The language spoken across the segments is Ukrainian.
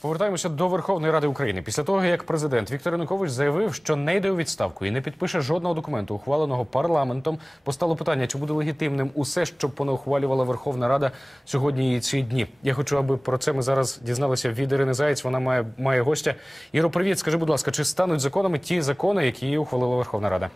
Повертаємося до Верховної Ради України. Після того, як президент Віктор Янукович заявив, що не йде у відставку і не підпише жодного документу, ухваленого парламентом, постало питання, чи буде легітимним усе, що понаухвалювала Верховна Рада сьогодні і ці дні. Я хочу, аби про це ми зараз дізналися від Ірини Заєць. Вона має має гостя. Іро, привіт. Скажи, будь ласка, чи стануть законами ті закони, які ухвалила Верховна Рада?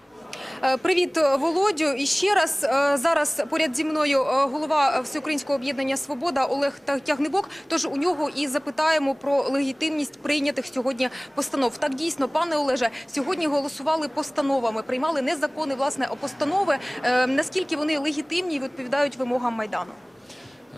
Е, Привіт, Володю. І ще раз е, зараз поряд зі мною е, голова Всеукраїнського об'єднання Свобода Олег Тягнебок. Тож у нього і запитаємо про легітимність прийнятих сьогодні постанов. Так дійсно, пане Олеже, сьогодні голосували постановами, приймали не закони, власне, а постанови. Е, Наскільки вони легітимні і відповідають вимогам майдану?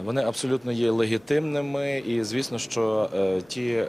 Вони абсолютно є легітимними, і звісно, що е, ті е,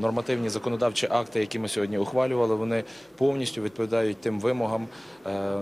нормативні законодавчі акти, які ми сьогодні ухвалювали, вони повністю відповідають тим вимогам, е,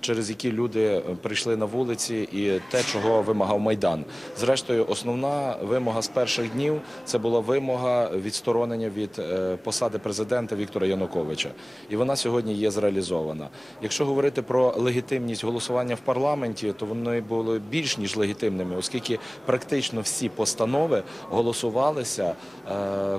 через які люди прийшли на вулиці, і те, чого вимагав майдан. Зрештою, основна вимога з перших днів це була вимога відсторонення від посади президента Віктора Януковича, і вона сьогодні є зреалізована. Якщо говорити про легітимність голосування в парламенті, то вони були більш ніж легітимними, оскільки практично всі постанови голосувалися е,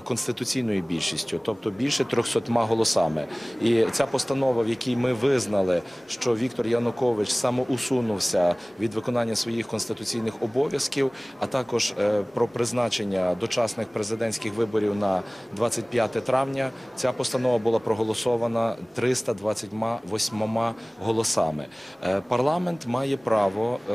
конституційною більшістю, тобто більше 300 голосами. І ця постанова, в якій ми визнали, що Віктор Янукович самоусунувся від виконання своїх конституційних обов'язків, а також е, про призначення дочасних президентських виборів на 25 травня. Ця постанова була проголосована 328 голосами. Е, Парламент має право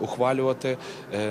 ухвалювати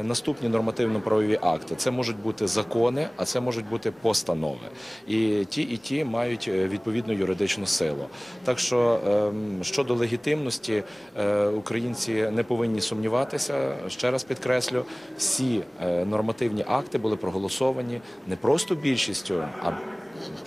наступні нормативно-правові акти. Це можуть бути закони, а це можуть бути постанови. І ті, і ті мають е, відповідну юридичну силу. Так що ем, щодо легітимності, е, українці не повинні сумніватися. Ще раз підкреслю, всі е, нормативні акти були проголосовані не просто більшістю, а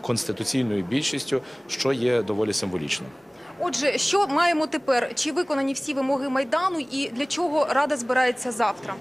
конституційною більшістю, що є доволі символічно. Отже, що маємо тепер? Чи виконані всі вимоги майдану, і для чого рада збирається завтра?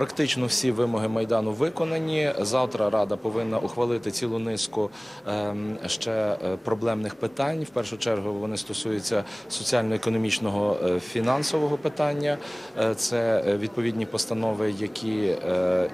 Практично всі вимоги майдану виконані. Завтра рада повинна ухвалити цілу низку ем, ще е, проблемних питань. В першу чергу вони стосуються соціально-економічного е, фінансового питання. Е, Це відповідні постанови, які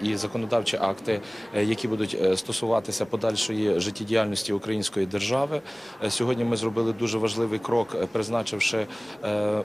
і законодавчі акти, які будуть стосуватися подальшої життєдіяльності української держави. Сьогодні ми зробили дуже важливий крок, призначивши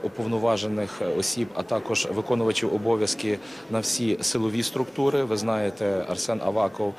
уповноважених осіб, а також виконувачів обов'язки на всі силові структури. Ви знаєте, Арсен Аваков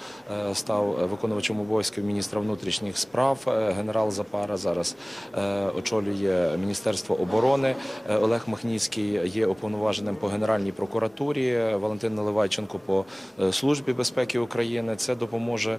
е, став виконувачем обов'язків міністра внутрішніх справ. Е, Генерал Запара зараз е, очолює Міністерство оборони. Олег Махніцький є уповноваженим по Генеральній прокуратурі. Валентин Наливайченко по службі безпеки України. Це допоможе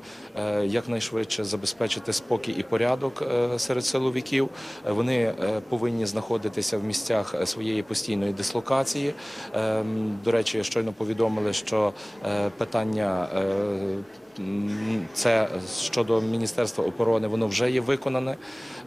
якнайшвидше забезпечити спокій і порядок серед силовиків. Вони повинні знаходитися в місцях своєї постійної дислокації. Ем, До речі, щойно повідомили, що е, питання. Е, Це щодо Міністерства оборони, воно вже є виконане.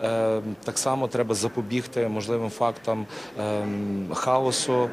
Е, Так само треба запобігти можливим фактам ем, хаосу, ем,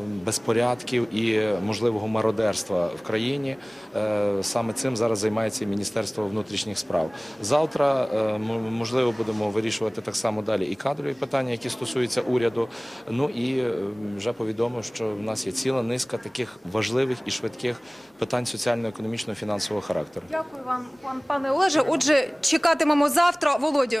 безпорядків і можливого мародерства в країні. Е, Саме цим зараз займається Міністерство внутрішніх справ. Завтра е, можливо будемо вирішувати так само далі і кадрові питання, які стосуються уряду. Ну і е, вже повідомив, що в нас є ціла низка таких важливих і швидких питань соціально-економічного фінансового характеру. Дякую вам, пан пане Олеже. Отже, чекатимемо завтра. Володю.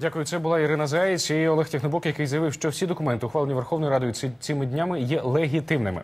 Дякую. Це була Ірина Заєць і Олег Тягнебок, який заявив, що всі документи, ухвалені Верховною Радою цими днями, є легітимними.